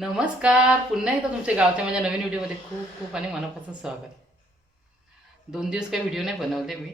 नमस्कार. पुन्हा एकदा तुमच्या गावच्या माझ्या नवीन व्हिडिओमध्ये खूप खूप आणि मनापासून स्वागत. दोन दिवस काही व्हिडिओ नाही बनवले मी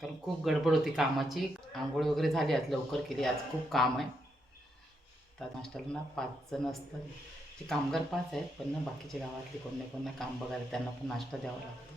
कारण खूप गडबड होती कामाची. आंघोळ वगैरे झाली आज लवकर केली. आज खूप काम आहे. तर नाश्त्याला ना पाच जण असतं जे कामगार पाच आहेत पण ना बाकीच्या गावातले कोण ना कोण काम बघायला त्यांना पण नाश्ता द्यावा लागतो.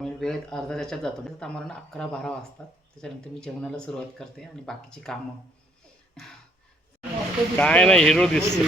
वेळेत वेळ अर्धा त्याच्यात जातो. म्हणजे तर आम्हाला ना अकरा बारा वाजतात. त्याच्यानंतर मी जेवणाला सुरुवात करते आणि बाकीची कामं काय नाही हिरो दिसतो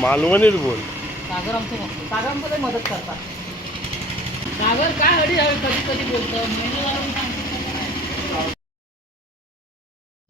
मालवणीच बोल. सागर आमचं बघतो सागर आमचं मदत करतात. सागर काय कधी कधी बोलतो.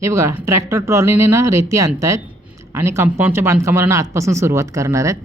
हे बघा ट्रॅक्टर ट्रॉलीने ना रेती आणतायत आणि कंपाऊंडच्या बांधकामाला ना आजपासून सुरुवात करणार आहेत.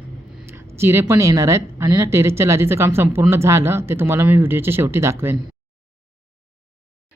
चिरे पण येणार आहेत आणि ना टेरेसच्या लादीचं काम संपूर्ण झालं ते तुम्हाला मी व्हिडिओच्या शेवटी दाखवेन.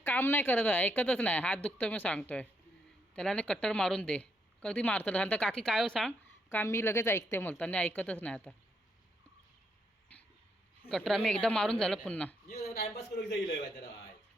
काम नाही करत आहे ऐकतच नाही. हात दुखतो मी सांगतोय. त्याला ना कट्टर मारून दे. कधी मारतं सांगता काकी काय हो सांग? का मी लगेच ऐकते म्हणतो आणि ऐकतच नाही आता. कटरा मी एकदा मारून झालं पुन्हा. टाइमपास करू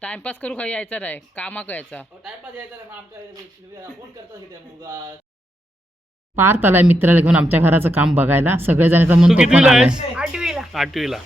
टाइमपास करू काही यायचा नाही. कामा यायचा? टाइमपास यायचा ना मग आमका फोन करतात की त्या मुगा पार आलाय मित्राला घेऊन आमच्या घराचं काम बघायला. सगळेजणांचा तू म्हणून आठवीला.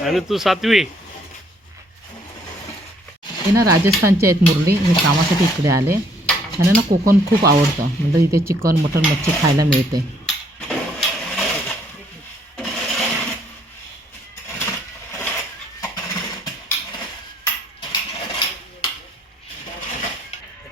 आणि तू सातवी? हे ना राजस्थानचे आहेत मुरली. हे कामासाठी इकडे आले. त्यांना ना कोकण खूप आवडतं. म्हणजे इथे चिकन मटन मच्छी खायला मिळते.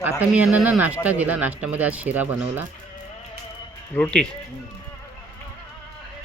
आता मी यांना ना नाश्ता दिला. नाश्त्यामध्ये आज शिरा बनवला. रोटी?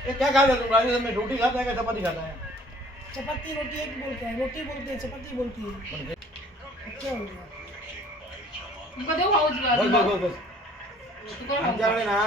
ये क्या खा रहे हो तुम राजस्थान में रोटी खाता है क्या? चपाती खाता है? चपाती रोटी एक बोलते हैं. रोटी बोलते हैं चपाती बोलती है. क्या हो गया बस बस बस बस. आमच्याकडे ना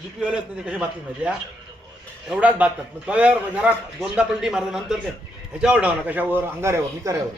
युपी वाले आहेत ना ते कसे बातमी माहिती आहे एवढाच बाततात मग तव्यावर जरा दोनदा पलटी मारतो नंतर ते ह्याच्यावर ठेवा ना कशावर? अंगाऱ्यावर निकाऱ्यावर.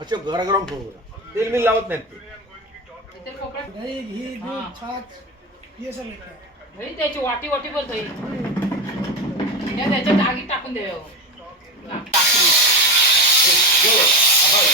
असे घराघरावर ठेवू तेल मिल लावत नाहीत ते. दही घी दूध छाछ ये सब रहता है भाई त्याची वाटी वाटी भर दही या त्याच्या जागी टाकून दे हो.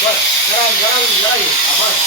बस. जरा जरा जरा ये बस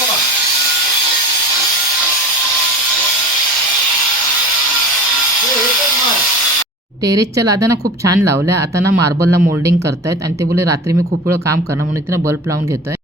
ना. टेरेसच्या लाद्या खूप छान लावल्या. आता ना मार्बलला मोल्डिंग करतायत आणि ते बोले रात्री मी खूप वेळ काम करणार म्हणून तिनं बल्ब लावून घेतोय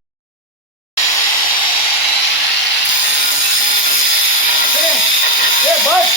ए, बस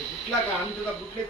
कुठला का आम्ही तुला कुठले खाल्ले म्हणून शिकलो नाही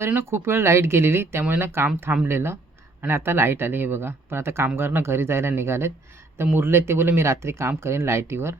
तरी ना खूप वेळ लाइट गेलेली त्यामुळे ना काम थांबलेलं. आणि आता लाइट आली हे बघा. पण आता कामगार ना घरी जायला निघालेत. तर मुरले ते बोले मी रात्री काम करेन लाईटीवर.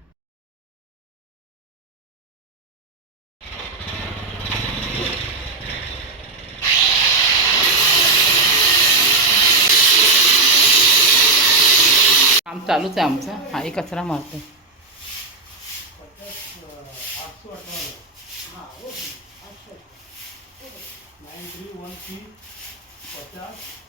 काम चालूच आहे आमचं. हा एक कचरा मारतो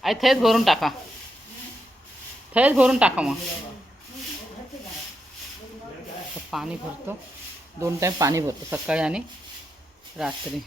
आई थेच भरून टाका. थेच भरून टाका मग. पाणी भरतो. दोन टाईम पाणी भरतो सकाळी आणि रात्री.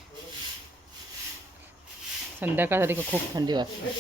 संध्याकाळ झाली का खूप थंडी वाजते.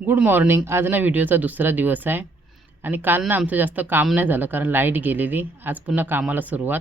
गुड मॉर्निंग आज ना व्हिडिओचा दुसरा दिवस आहे. आणि काल ना आमचं जास्त काम नाही झालं कारण लाइट गेलेली. आज पुन्हा कामाला सुरुवात.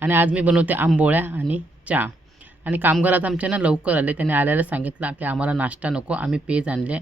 आणि आज मी बनवते आंबोळ्या आणि चहा. आणि कामगारात आमच्या ना लवकर आले त्यांनी आल्याला सांगितलं की आम्हाला नाश्ता नको आम्ही पेज आणले.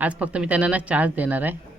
आज फक्त मी त्यांना ना चहाच देणार आहे.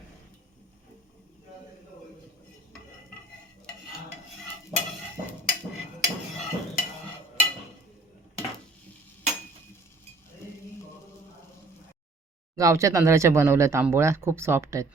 गावच्या तांदळाच्या बनवल्या आहेत आंबोळ्या खूप सॉफ्ट आहेत.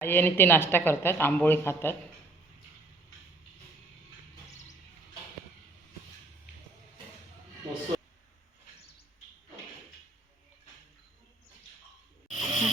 आई आणि ते नाश्ता करतात आंबोळी खातात.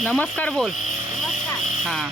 नमस्कार बोल. हां.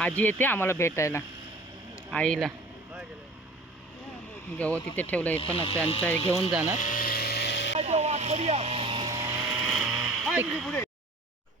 आजी येते आम्हाला भेटायला. आईला. गवत तिथे ठेवलं आहे पण त्यांचं हे घेऊन जाणार.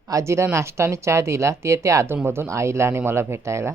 आजीला नाश्ता आणि चहा दिला. ती येते अधूनमधून आईला आणि मला भेटायला.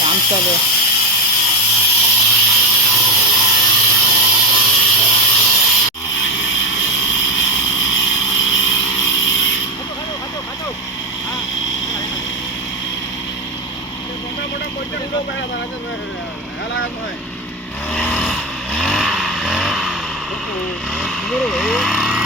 काम चालू आहे.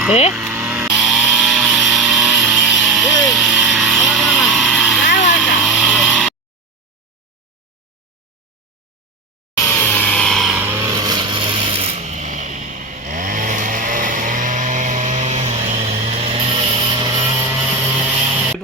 हे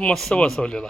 मस्त बसवलेला.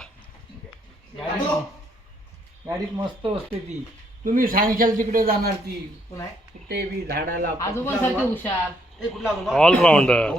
गाडीत मस्त असते ती. तुम्ही सांगशाल तिकडे जाणार ती. पुन्हा कुठे बी झाडाला आजोबांसारखे हुशार? ऑलराऊंडर.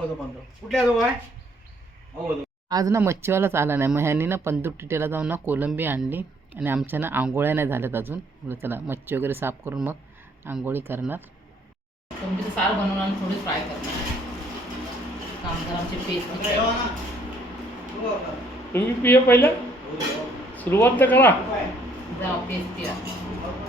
आज ना मच्छीवालाच आला नाही. मग ह्यांनी ना पंदूर टिटेला जाऊन ना कोलंबी आणली आणि आमच्या ना आंघोळ्या नाही झाल्यात अजून. म्हटलं चला मच्छी वगैरे साफ करून मग आंघोळी करणार. कोलंबीचं सार बनवणार आणि थोडी फ्राय करणार. कामगार आमचे पेस्ट तुम्ही पिया पहिलं? सुरुवात तर करा. जा पेस्ट पिया.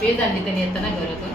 पेज आणली त्यांनी येताना घरातून.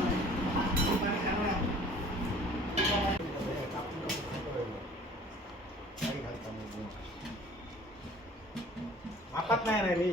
मापात नाही रे रे.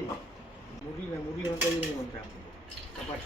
मुरली नाही मुरली म्हणता येईल नाही म्हणते आपण. कपाट.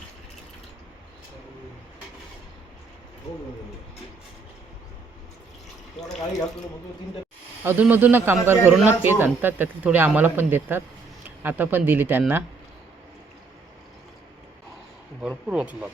हो, हो, हो. गाडी घालतो ना, म्हणतो तीन टक्के अधूनमधून ना कामगार घरून ना पेज आणतात त्यातली थोडी आम्हाला पण देतात आता पण दिली त्यांना भरपूर होतला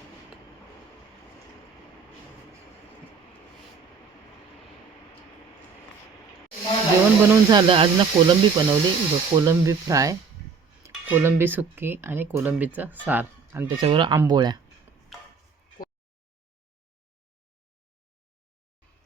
जेवण बनवून झालं. आज ना कोलंबी बनवली. कोलंबी फ्राय कोलंबी सुक्की आणि कोलंबीचा सार आणि त्याच्याबरोबर आंबोळ्या.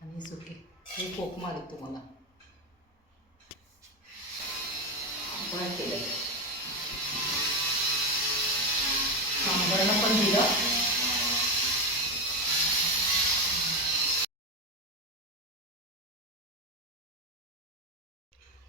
आणि सुकी हे कोक मारत तुम्हाला. पण दिलं.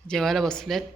जेवायला बसलेत.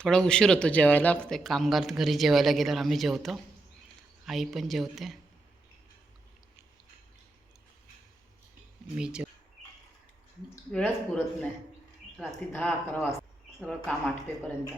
थोडा उशीर होतो जेवायला. ते कामगार घरी जेवायला गेल्यावर आम्ही जेवतो. आई पण जेवते. मी जेव वेळच पुरत नाही. रात्री दहा अकरा वाजता सगळं काम आठवेपर्यंत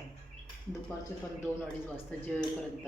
दुपारचे पण दोन अडीच वाजता जेवेपर्यंत.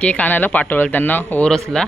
केक आणायला पाठवलं त्यांना ओरसला.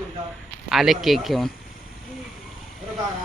आले केक घेऊन.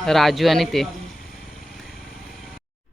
राजू आणि ते.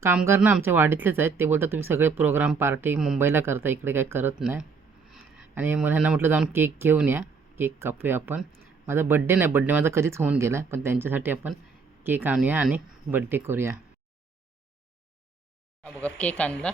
कामगार ना आमच्या वाडीतलेच आहेत ते बोलतात तुम्ही सगळे प्रोग्राम पार्टी मुंबईला करता इकडे काही करत नाही आणि मग ह्यांना म्हटलं जाऊन केक घेऊन या केक कापूया आपण माझा बड्डे नाही बड्डे माझा कधीच होऊन गेला पण त्यांच्यासाठी आपण केक आणूया आणि बड्डे करूया हा बघा केक आणला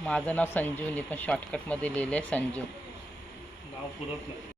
माझं नाव संजूनी पण शॉर्टकटमध्ये लिहिलं आहे संजू नाव पुरत नाही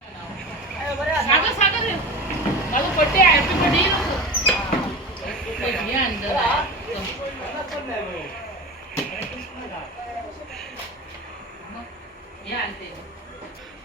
माझा बड्डे हॅपी बड्डे हे आणलं हे आणते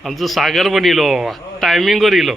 आमचं सागर पण इलो बाबा. टायमिंगवर इलो.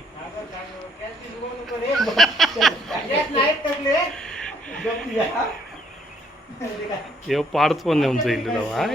हे पार्थ पण आमचं इलेलं बाबा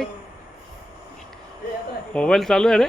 मोबाईल चालू आहे रे?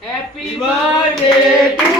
Happy birthday to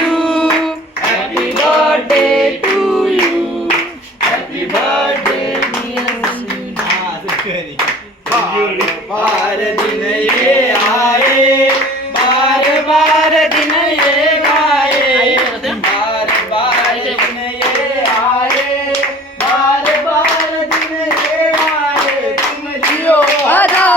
you. Happy birthday to you. Happy birthday dear Sunil. Happy birthday.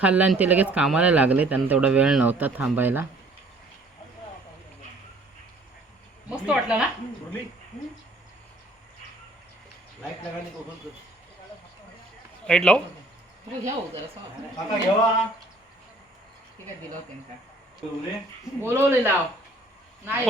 खाल्ला आणि ते लगेच कामाला लागले. त्यांना तेवढा वेळ नव्हता थांबायला. मस्त वाटलं ना? लाइट लाव. बोलवले लाव नाही.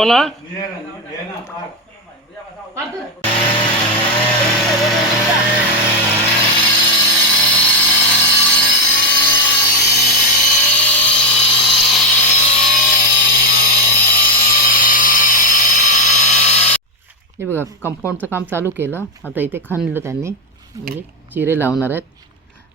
हे बघा कंपाऊंडचं काम चालू केलं. आता इथे खणलं त्यांनी. म्हणजे चिरे लावणार आहेत.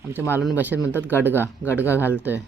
आमच्या मालवणी भाषेत म्हणतात गडगा. गडगा घालतो आहे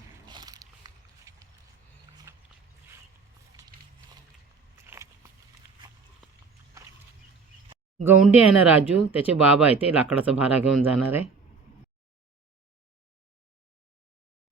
गौंडी आहे ना राजू? त्याचे बाबा आहे ते. लाकडाचा भारा घेऊन जाणार आहे.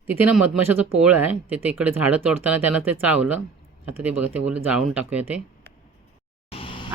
तिथे ना मधमाशाचं पोळ आहे. ते ते इकडे झाडं तोडताना त्यांना ते चावलं. आता ते बघा ते बोलले जाळून टाकूया ते.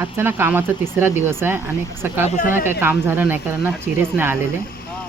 आजचा ना कामाचा तिसरा दिवस आहे आणि सकाळपासून ना काही काम झालं नाही कारण ना चिरेच नाही आलेले.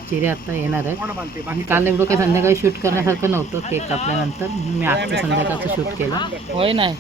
चिरे आत्ता येणार आहेत. आणि काल एवढं काही संध्याकाळी शूट करण्यासारखं नव्हतं केक कापल्यानंतर. मी आजचं संध्याकाळचं शूट केलं. होय नाही.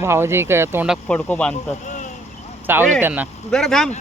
भाऊजी काय तोंडात फडको बांधतात. चावलं त्यांना. तू जरा थांब.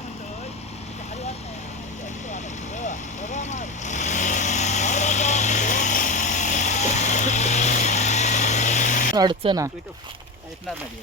अडचण आहे.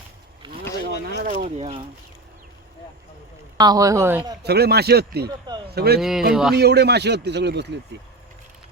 हा होय होय. सगळे मासे आहेत ती सगळे अरे देवा. कंटिन्यू एवढे मासे आहेत ते सगळे बसले ती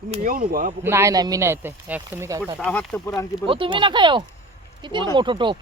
तुम्ही येऊ नको हा, फुकट नाही नाही मी नाही येते याक तुम्ही काय तर परत आणखी हो तुम्ही नका येऊ. किती मोठं टोप?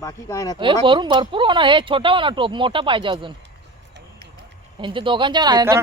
बाकी काय नाही हे थोडा- भरून भरपूर होणार हे छोटा होणार टोप मोठा पाहिजे अजून. यांच्या दोघांच्या यांच्या.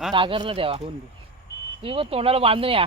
हा? सागरला द्यावा. फोन. तुम्ही पण तोंडाला बांधून या.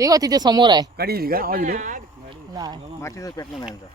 ते का तिथे समोर आहे का आवाज नाही माचीच पेटणार नाही आमचा.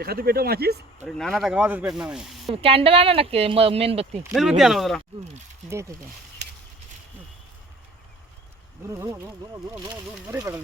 एखादी पेटव माचीस अरे नानाचा गावातच पेटणार नाही कॅन्डल आणा नक्की मेणबत्ती मेणबत्ती आणा जरा दे तुझे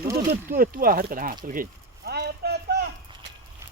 तू तू तू तू हात काढ हा तर घे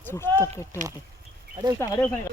सुटतं पेटवलं. अडे सांग अडे सांग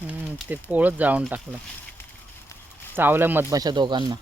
हम्म, ते पोळच जाळून टाकलं चावल्या मधमाशा दोघांना.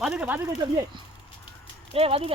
बाजू बाजू ए बाजू?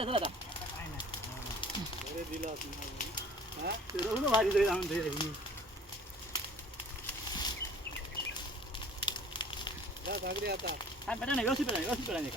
ते.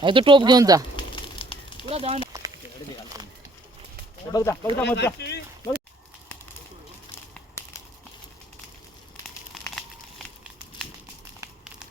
हा, टोप घेऊन जा. पुरा जाऊन बघ जा बघ जा मत जा बघ.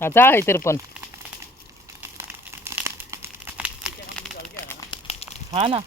हा, जाळ इतर पण. हा ना.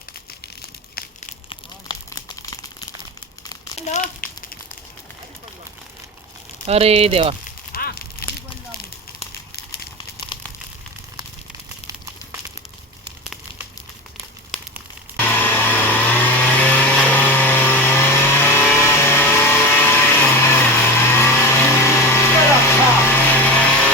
अरे देवा.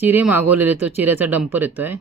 चिरे मागवलेले तो चिऱ्याचा डंपर येतो आहे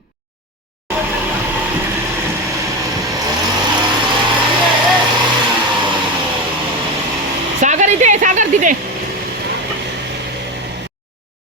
सागर इथे आहे, सागर तिथे.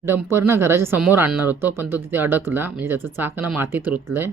डंपर ना घराच्या समोर आणणार होतो पण तो तिथे अडकला. म्हणजे त्याचं चाक ना मातीत रुतलंय.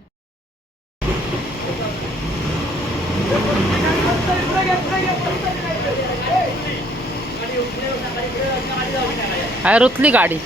रुतली गाडी.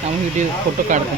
त्यामुळे व्हिडिओ फोटो काढतो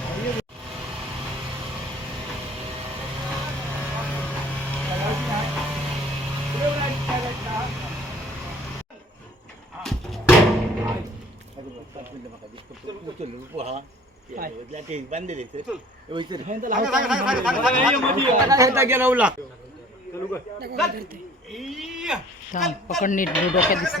थांब, पकड नीट डोक्यात दिसत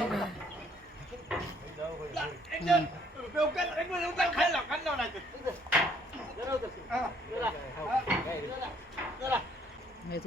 हेच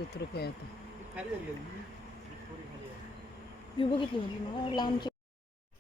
उतरू काय आता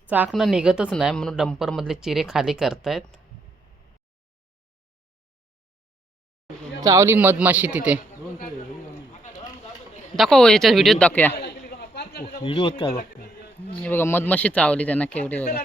चाकणं निघतच नाही म्हणून डंपर मधले चिरे खाली करतायत. चावली मधमाशी तिथे. दाखव याच्या व्हिडिओत दाखवूया. व्हिडिओ काय बघा मधमाशी चावली त्यांना केवढी बघा.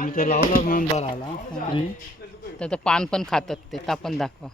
मी तर लावला म्हणून बरं आला आणि त्याचं पान पण खातात ते. ता पण दाखवा.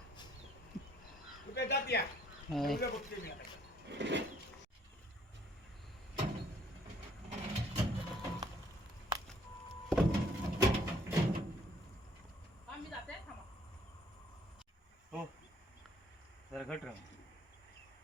जरा घट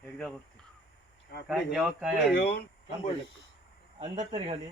एकदा बघते. हा, काय जेव्हा काय. अंदाज तरी खाली.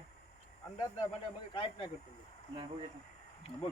अंदाज नाही म्हणजे मग काहीच नाही करतो नाही बघूया बघ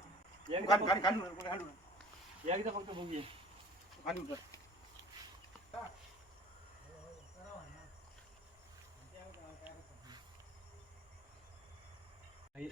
एकदा खाली खाली खाली उतर, खाली उतर. एकदा फक्त बघूया खाली उतर.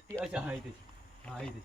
ती अच्छा हा इथे हा इथे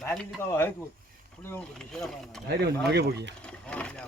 बाहेर का आहे तू. पुढे येऊन करतो, शेरा पाहणार. नाही रे मागे बघूया.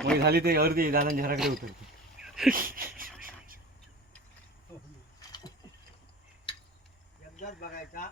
मग झाली ते अर्धी दादा घराकडे उतरते बघायचा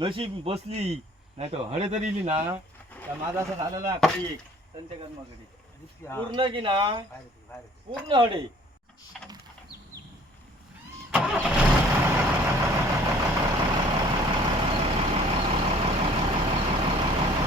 नशीब बसली नाही तर हडे तरी इली ना. त्या माझा असा झालेला खाली एक त्यांच्या कर्माकडे. पूर्ण की ना? पूर्ण हडे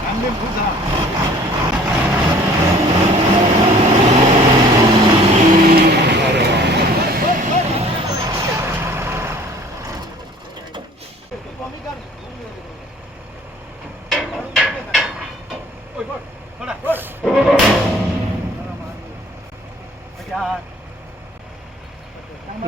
आंबे खूप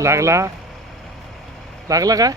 लागला? लागला काय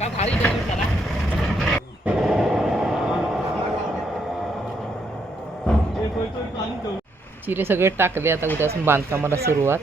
का? चिरे सगळे टाकले आता उद्यापासून बांधकामाला सुरुवात.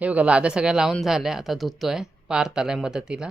हे बघा लाद्या सगळ्या लावून झाल्या. आता धुतो आहे पार्थ आहे मदतीला.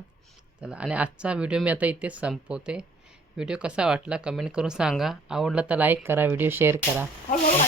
चला आणि आजचा व्हिडिओ मी आता इथेच संपवते. व्हिडिओ कसा वाटला कमेंट करून सांगा. आवडला तर लाईक करा व्हिडिओ शेअर करा.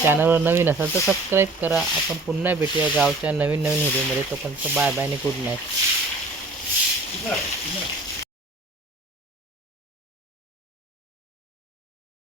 चॅनलवर नवीन असाल तर सबस्क्राईब करा. आपण पुन्हा भेटूया गावच्या नवीन नवीन व्हिडिओमध्ये. तोपर्यंत बाय बाय आणि गुड नाईट